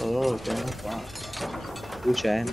Allora lo prendo qua. 200.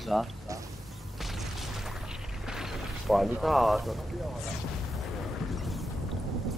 Esatto. Qualificato.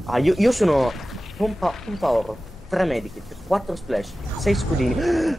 Ah, io, io sono pompa, pompa oro, 3 medikit, 4 splash, 6 scudini.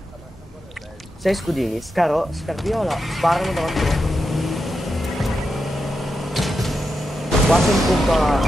6 scudini, scaro, scarviola, sparano davanti a me. Qua sono pompa.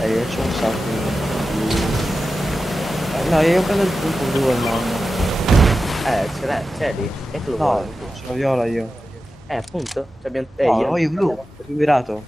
Eh, io c'ho un sacco di... No, io prendo il punto 2 nonno. Eh, ce l'è, c'è lì. E tu lo No, vuoi? ce l'ho viola io. Eh, appunto. Cioè, abbiamo... Eh, No, io. blu. Più virato.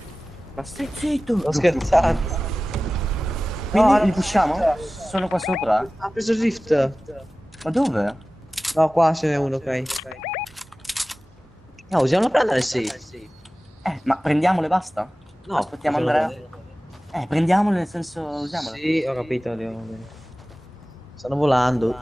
Ma stai zitto! Sto scherzando. Quindi No, li pushiamo? Sono qua sopra? Ha preso Rift. Ma dove? No, qua ce n'è uno, ok. No, usiamo prendere il 6. Eh, ma prendiamole basta? No, Aspettiamo Andrea. Eh, prendiamole nel senso usiamole. Sì, ho capito, andiamo bene. Stanno volando.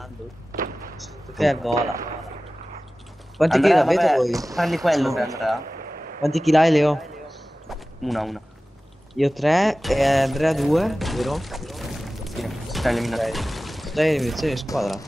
Che vola. Quanti kill Andrea, avete vabbè, voi? Prendi quello, te, Andrea. Quanti kill hai, Leo? Una, una. Io 3 e Andrea 2, vero? Sì, si sta eliminato. Dai, eliminazione di squadra.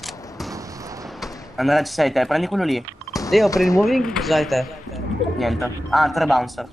Andrea, ci sei te? Prendi quello lì. Leo, per il moving, cos'hai te? Niente. Ah, tre bouncer.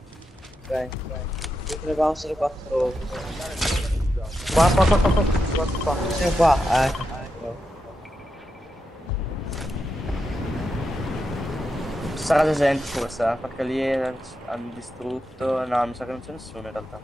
Ok. Io 3 bouncer e 4... Qua, qua, qua, qua, qua, qua, qua. Siamo qua, ecco. Sarà gente forse, eh, perché lì eh, hanno distrutto. No, mi sa che non c'è nessuno in realtà.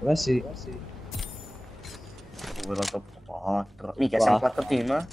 Beh sì. Povero top 4. Mica, siamo Quattro. 4 team?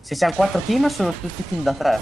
Se siamo 4 team sono tutti team da 3.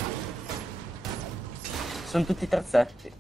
Sono tutti terzetti.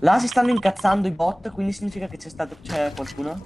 Là si stanno incazzando i bot, quindi significa che c'è stato. c'è qualcuno?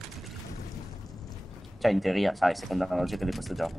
Cioè, in teoria, sai, secondo la logica di questo gioco.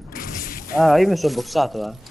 Ah, io mi sono boxato, eh.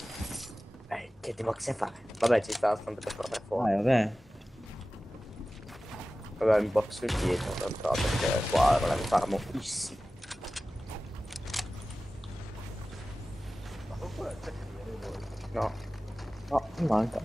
Eh, che ti box fare? Vabbè, ci sta, tanto per fare fuori. Ah, vabbè. Vabbè, mi box il dietro, tanto perché qua non mi farmo issi. No. No, mi manca.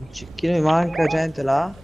Un cicchino mi manca, gente, là.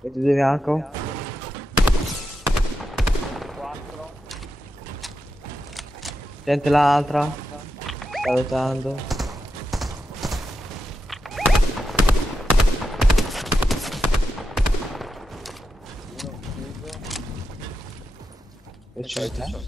Vedi dove bianco? Gente l'altra. Sta lottando. E c'è te? No,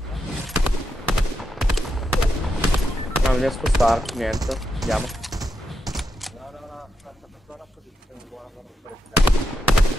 non riesco a spararci, niente. Andiamo.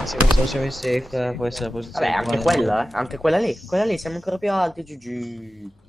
Se non siamo in safe, eh, può essere la posizione. Vabbè, anche quella, eh. Anche quella lì. Quella lì, siamo ancora più alti, GG.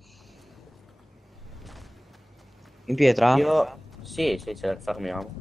In pietra? Io... Sì, sì, ce la fermiamo.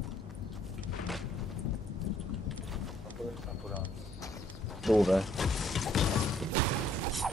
Dove?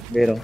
Vero.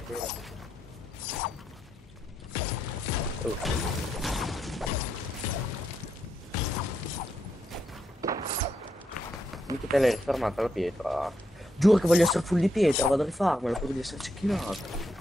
Mica te l'hai fermata la pietra. Giuro che voglio essere full di pietra, vado a rifarmela pur di essere cecchinato.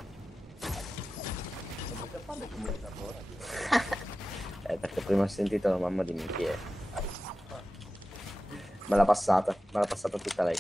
Eh, perché prima ho sentito la mamma di Michele. Me l'ha passata, me l'ha passata tutta lei.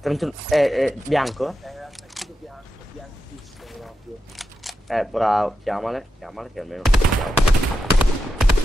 Trentuno- Eh, eh, bianco? Eh, bravo, chiamale, chiamale che almeno...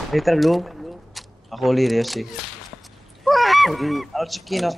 Lettera blu? A quello lì, sì. Allora, cecchino.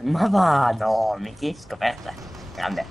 Ma va, no, Michi, scoperta. Grande.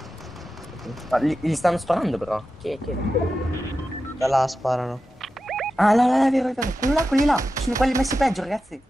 Ma gli, gli stanno sparando però. Chi è? Chi è? Da là sparano. Ah, là, là, là, vero, vero. Quello là, quelli là. Sono quelli messi peggio, ragazzi.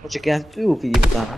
Non c'è che più, figli di puttana.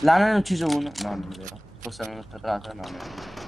Là ne hanno ucciso uno. No, non è vero. Forse hanno sparrato, no, no.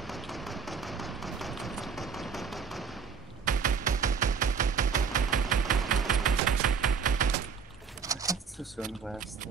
Sono questi?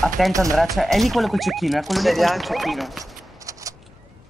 Attento Andrea, cioè, è lì quello col cecchino, è quello lì col cecchino.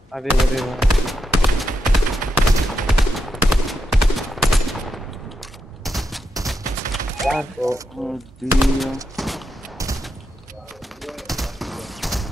Avevo, avevo. tanto. Oddio.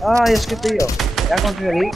Ah, io ho scritto io. E a quanto lì?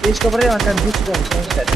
Devi scoprire una canzone sono 7.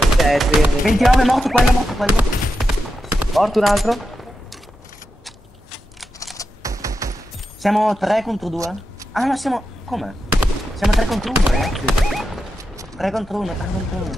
Ok, quindi. 29 morto quello, morto quello. Morto un altro? Siamo 3 contro 2. Ah no, siamo... Come? Siamo 3 contro 1, ragazzi. 3 contro 1, 3 contro 1.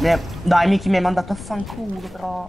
Mi- Dai, Miki mi hai mandato a fanculo, però.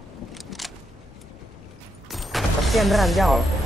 Sì, Andrea, andiamo.